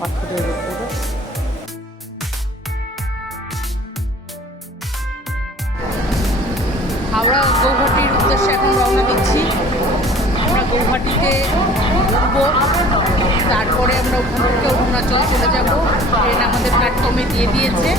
পাথরের উপরে। হাওড়া গৌহাটির উদ্দেশ্যে এখন রওনা দিচ্ছি। আমরা গৌহাটিতে ঘুরবো, তারপরে আমরা থেকে অরুণাচল চলে যাব। ট্রেন আমাদের প্ল্যাটফর্মে দিয়ে দিয়েছে।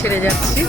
ছেড়ে যাচ্ছি।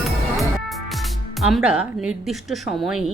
আমরা নির্দিষ্ট সময়েই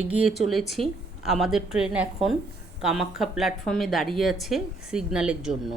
এগিয়ে চলেছি। আমাদের ট্রেন এখন কামাখ্যা প্ল্যাটফর্মে দাঁড়িয়ে আছে সিগন্যালের জন্য।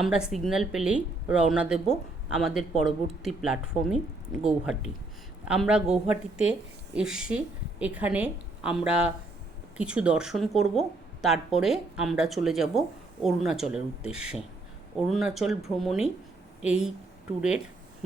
আমরা সিগন্যাল পেলেই রওনা দেব আমাদের পরবর্তী প্ল্যাটফর্মে গৌহাটি। আমরা গৌহাটিতে এসছি এখানে আমরা কিছু দর্শন করব, তারপরে আমরা চলে যাব অরুণাচলের উদ্দেশ্যে। অরুণাচল ভ্রমণই এই ট্যুরের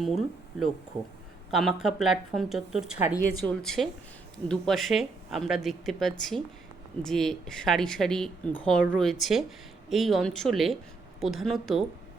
মূল লক্ষ্য। কামাখ্যা প্ল্যাটফর্ম চত্বর ছাড়িয়ে চলছে। দুপাশে আমরা দেখতে পাচ্ছি যে সারি সারি ঘর রয়েছে, এই অঞ্চলে প্রধানত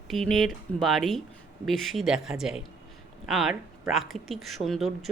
টিনের বাড়ি বেশি দেখা যায়। আর প্রাকৃতিক সৌন্দর্য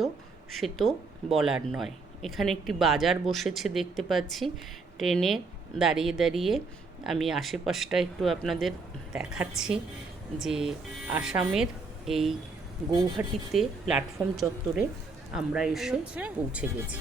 সে তো বলার নয়। এখানে একটি বাজার বসেছে দেখতে পাচ্ছি। ট্রেনে দাঁড়িয়ে দাঁড়িয়ে আমি আশেপাশটা একটু আপনাদের দেখাচ্ছি যে আসামের এই গৌহাটিতে প্ল্যাটফর্ম চত্বরে আমরা এসে পৌঁছে গেছি।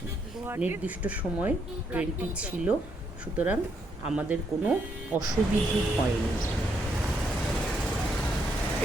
নির্দিষ্ট সময় ট্রেনটি ছিল, সুতরাং আমাদের কোনো অসুবিধে হয়নি।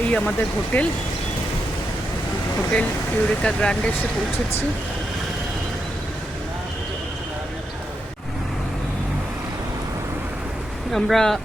এই আমাদের হোটেল। হোটেল ইউরেকা গ্র্যান্ডে এসে পৌঁছেছি। আমরা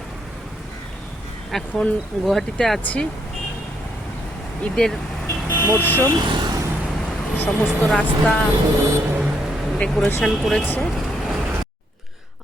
এখন গুয়াহাটিতে আছি। ঈদের মরশুম। সমস্ত রাস্তা ডেকোরেশন করেছে।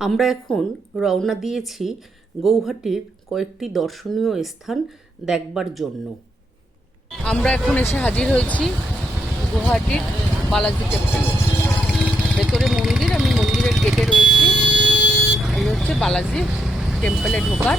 আমরা এখন রওনা দিয়েছি গৌহাটির কয়েকটি দর্শনীয় স্থান দেখবার জন্য। আমরা এখন এসে হাজির হয়েছি গুয়াহাটির বালাজি টেম্পলে ভেতরে মন্দির আমি মন্দিরের গেটে রয়েছি। এই হচ্ছে বালাজি টেম্পলে ঢোকার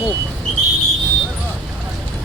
মুখ।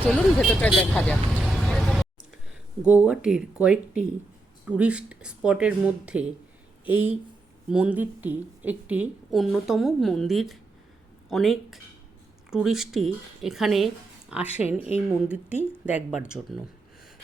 চলুন ভেতরটা দেখা যাক। গৌহাটির কয়েকটি টুরিস্ট স্পটের মধ্যে এই মন্দিরটি একটি অন্যতম মন্দির। অনেক টুরিস্টই এখানে আসেন এই মন্দিরটি দেখবার জন্য।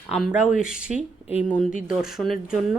আমরাও এসছি এই মন্দির দর্শনের জন্য।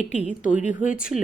এটি তৈরি হয়েছিল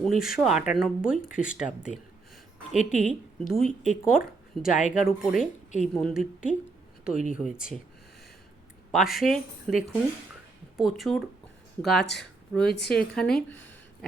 উনিশশো আটানব্বই খ্রিস্টাব্দে। এটি দুই একর জায়গার উপরে এই মন্দিরটি তৈরি হয়েছে। পাশে দেখুন প্রচুর গাছ রয়েছে এখানে।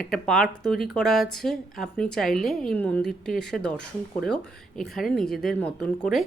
একটা পার্ক তৈরি করা আছে। আপনি চাইলে এই মন্দিরটি এসে দর্শন করেও এখানে নিজেদের মতন করে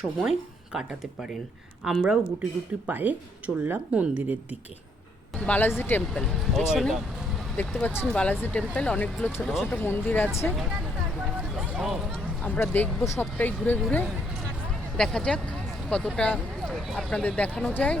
সময় কাটাতে পারেন। আমরাও গুটি গুটি পায়ে চললাম মন্দিরের দিকে। বালাজি টেম্পল, পেছনে দেখতে পাচ্ছেন বালাজি টেম্পল, অনেকগুলো ছোট ছোট মন্দির আছে। আমরা দেখব সবটাই ঘুরে ঘুরে। দেখা যাক। কতটা আপনাদের দেখানো যায়,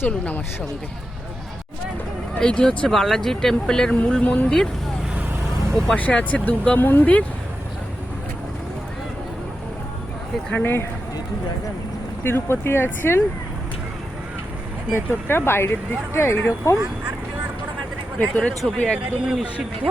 চলুন আমার সঙ্গে। এই যে হচ্ছে বালাজি টেম্পলের মূল মন্দির, ও পাশে আছে দুর্গা মন্দির। এখানে তিরুপতি আছেন। ভেতরটা বাইরের দিকটা এইরকম। ভেতরের ছবি একদমই নিষিদ্ধ।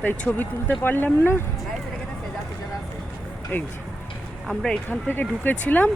তাই ছবি তুলতে পারলাম না। এই যে। আমরা এখান থেকে ঢুকেছিলাম,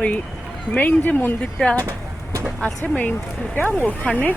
ওই মেইন যে মন্দিরটা আছে মেইন এটা ওখানে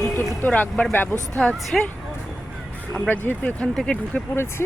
জুতো টুতো রাখবার ব্যবস্থা আছে। আমরা যেহেতু এখান থেকে ঢুকে পড়েছি,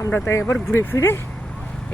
আমরা তাই আবার ঘুরে ফিরে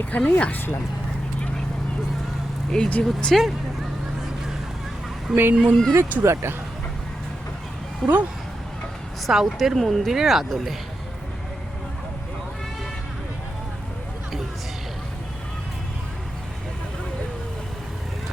এখানেই আসলাম। এই যে হচ্ছে মেইন মন্দিরের চূড়াটা, পুরো সাউথের মন্দিরের আদলে এই যে।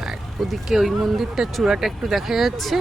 আর ওদিকে ওই মন্দিরটার চূড়াটা একটু দেখা যাচ্ছে।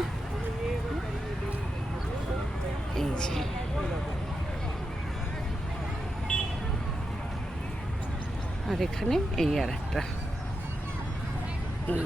এই যে। আর এখানে এই আর একটা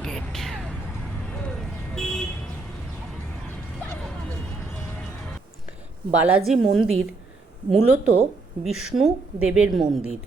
গেট। বালাজি মন্দির মূলত বিষ্ণু দেবের মন্দির।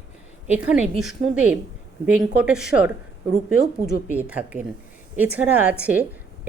এখানে বিষ্ণুদেব ভেঙ্কটেশ্বর রূপেও পুজো পেয়ে থাকেন। এছাড়া আছে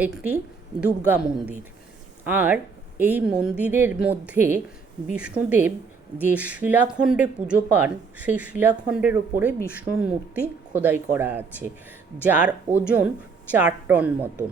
একটি দুর্গা মন্দির। আর এই মন্দিরের মধ্যে বিষ্ণুদেব যে শিলাখণ্ডে পুজো পান, সেই শিলাখণ্ডের ওপরে বিষ্ণুর মূর্তি খোদাই করা আছে, যার ওজন চার টন মতন।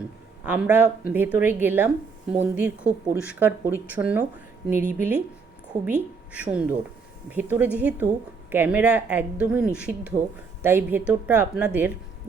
আমরা ভেতরে গেলাম, মন্দির খুব পরিষ্কার, পরিচ্ছন্ন, নিরিবিলি, খুবই সুন্দর। ভেতরে যেহেতু ক্যামেরা একদমই নিষিদ্ধ, তাই ভেতরটা আপনাদের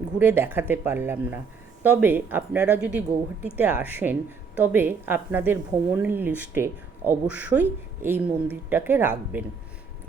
ঘুরে দেখাতে পারলাম না। তবে আপনারা যদি গৌহাটিতে আসেন, তবে আপনাদের ভ্রমণের লিস্টে অবশ্যই এই মন্দিরটাকে রাখবেন।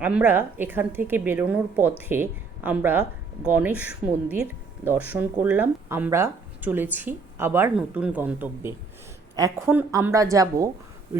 আমরা এখান থেকে বেরোনোর পথে আমরা গণেশ মন্দির দর্শন করলাম, আমরা চলেছি আবার নতুন গন্তব্যে। এখন আমরা যাব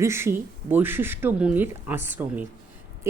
ঋষি বৈশিষ্ট্য মুনির আশ্রমে।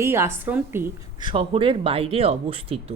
এই আশ্রমটি শহরের বাইরে অবস্থিত।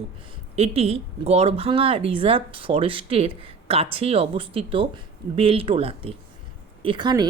এটি গড়ভাঙা রিজার্ভ ফরেস্টের কাছেই অবস্থিত বেলটোলাতে। এখানে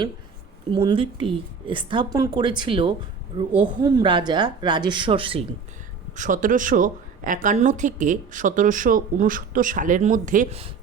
মন্দিরটি স্থাপন করেছিল ওহম রাজা রাজেশ্বর সিং। সতেরোশো একান্ন থেকে সতেরোশো উনসত্তর সালের মধ্যে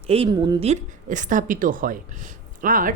এই মন্দির স্থাপিত হয়। আর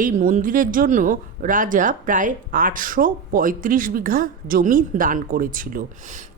এই মন্দিরের জন্য রাজা প্রায় আটশো পঁয়ত্রিশ বিঘা জমি দান করেছিল।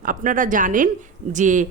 আপনারা জানেন যে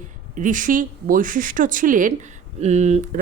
ঋষি বৈশিষ্ট্য ছিলেন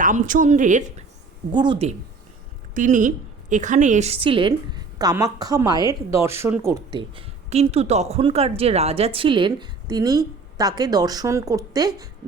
রামচন্দ্রের গুরুদেব। তিনি এখানে এসছিলেন কামাখ্যা মায়ের দর্শন করতে। কিন্তু তখনকার যে রাজা ছিলেন, তিনি তাকে দর্শন করতে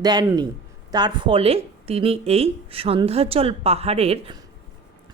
দেননি। তার ফলে তিনি এই সন্ধ্যাচল পাহাড়ের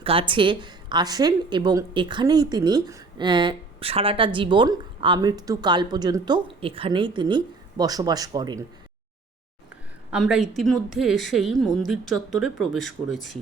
কাছে আসেন এবং এখানেই তিনি সারাটা জীবন আমৃত্যু কাল পর্যন্ত এখানেই তিনি বসবাস করেন। আমরা ইতিমধ্যে এসেই মন্দির চত্বরে প্রবেশ করেছি।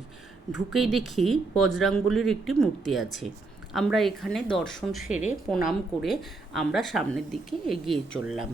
ঢুকেই দেখি বজরাঙ্গলির একটি মূর্তি আছে। আমরা এখানে দর্শন সেরে প্রণাম করে আমরা সামনের দিকে এগিয়ে চললাম।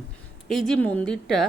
এই যে মন্দিরটা,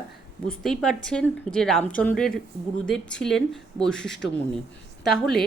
বুঝতেই পারছেন যে রামচন্দ্রের গুরুদেব ছিলেন বৈশিষ্ট্য মুনি তাহলে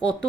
কত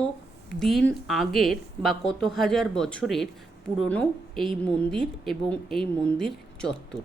দিন আগের বা কত হাজার বছরের পুরনো এই মন্দির এবং এই মন্দির চত্বর?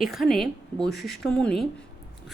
এখানে বৈশিষ্ট্যমুনি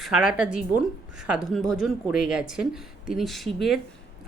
সারাটা জীবন সাধন ভজন করে গেছেন। তিনি শিবের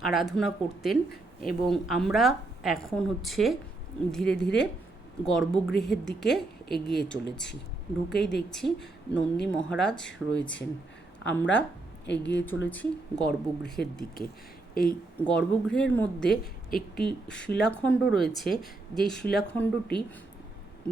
আরাধনা করতেন এবং আমরা এখন হচ্ছে ধীরে ধীরে গর্ভগৃহের দিকে এগিয়ে চলেছি। ঢুকেই দেখছি নন্দী মহারাজ রয়েছেন। আমরা এগিয়ে চলেছি গর্ভগৃহের দিকে। এই গর্ভগৃহের মধ্যে একটি শিলাখণ্ড রয়েছে, যেই শিলাখণ্ডটি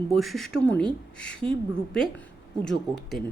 বৈশিষ্ট্যমণি শিব রূপে পুজো করতেন।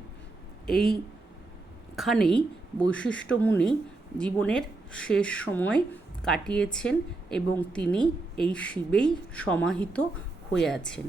এইখানেই বৈশিষ্ট্যমুনি জীবনের শেষ সময় কাটিয়েছেন এবং তিনি এই শিবেই সমাহিত হয়ে আছেন।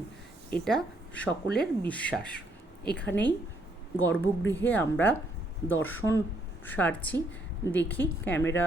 এটা সকলের বিশ্বাস। এখানেই গর্ভগৃহে আমরা দর্শন সারছি। দেখি ক্যামেরা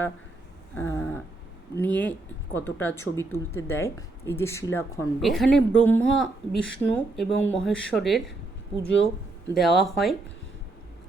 নিয়ে কতটা ছবি তুলতে দেয়। এই যে শিলাখণ্ড। এখানে ব্রহ্মা, বিষ্ণু এবং মহেশ্বরের পুজো দেওয়া হয়।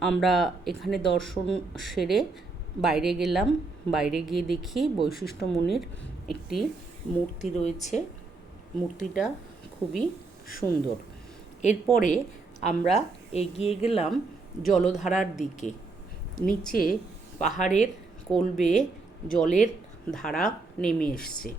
আমরা এখানে দর্শন সেরে বাইরে গেলাম। বাইরে গিয়ে দেখি বৈশিষ্ট্য মুনির একটি মূর্তি রয়েছে। মূর্তিটা খুবই সুন্দর। এরপরে আমরা এগিয়ে গেলাম জলধারার দিকে। নিচে পাহাড়ের কোল বেয়ে জলের ধারা নেমে এসছে।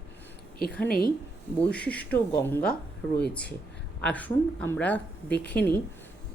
এখানেই বৈশিষ্ট্য গঙ্গা রয়েছে। আসুন আমরা দেখে নিই।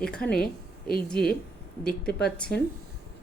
এখানে এই যে দেখতে পাচ্ছেন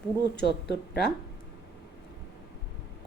পুরো চত্বরটা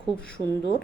খুব সুন্দর।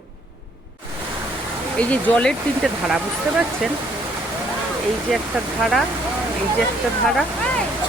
এই যে জলের তিনটে ধারা, বুঝতে পারছেন? এই যে একটা ধারা, এই যে একটা ধারা,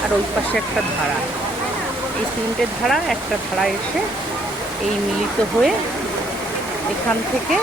আর ওই পাশে একটা ধারা। এই তিনটে ধারা, একটা ধারা এসে এই মিলিত হয়ে এখান থেকে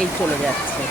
এই চলে যাচ্ছে।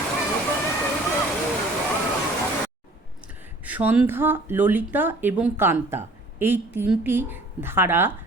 সন্ধ্যা, ললিতা এবং কান্তা, এই তিনটি ধারা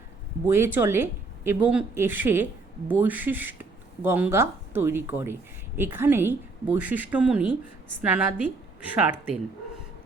বয়ে চলে এবং এসে বৈশিষ্ট্য গঙ্গা তৈরি করে। এখানেই বৈশিষ্ট্যমুনি স্নানাদি সারতেন।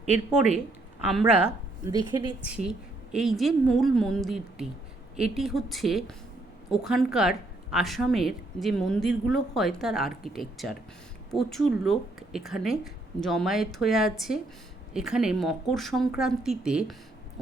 এরপরে আমরা দেখে নিচ্ছি এই যে মূল মন্দিরটি, এটি হচ্ছে ওখানকার আসামের যে মন্দিরগুলো হয় তার আর্কিটেকচার প্রচুর লোক এখানে জমায়েত হয়ে আছে। এখানে মকর সংক্রান্তিতে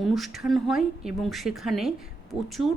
অনুষ্ঠান হয় এবং সেখানে প্রচুর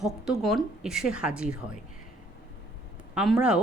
ভক্তগণ এসে হাজির হয়। আমরাও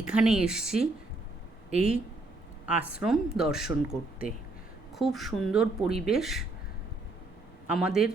এখানে এসছি এই আশ্রম দর্শন করতে। খুব সুন্দর পরিবেশ। আমাদের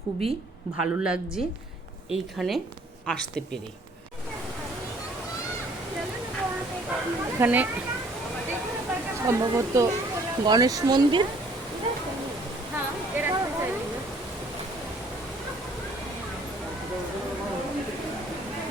খুবই ভালো লাগছে এইখানে আসতে পেরে। এখানে সম্ভবত গণেশ মন্দির।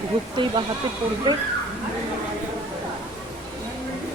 ঢুকতেই বাহাতে পড়বে।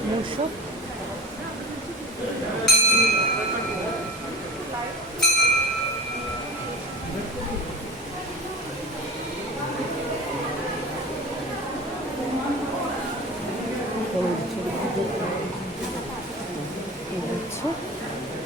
মূসক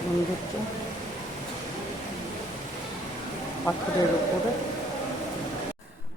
মন্দিরটা পাথরের উপরে।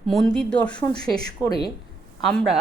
মন্দির দর্শন শেষ করে আমরা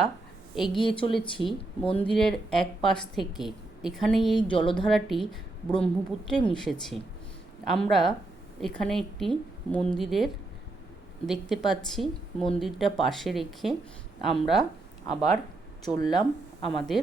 এগিয়ে চলেছি মন্দিরের এক পাশ থেকে। এখানে এই জলধারাটি ব্রহ্মপুত্রে মিশেছে। আমরা এখানে একটি মন্দিরের দেখতে পাচ্ছি। মন্দিরটা পাশে রেখে আমরা আবার চললাম আমাদের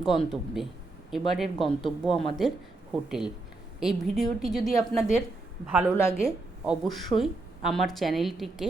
গন্তব্যে। এবারের গন্তব্য আমাদের হোটেল। এই ভিডিওটি যদি আপনাদের ভালো লাগে, অবশ্যই আমার চ্যানেলটিকে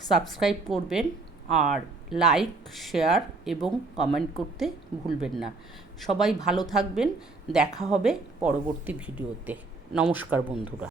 সাবস্ক্রাইব করবেন আর লাইক, শেয়ার এবং কমেন্ট করতে ভুলবেন না। সবাই ভালো থাকবেন। দেখা হবে পরবর্তী ভিডিওতে। নমস্কার বন্ধুরা।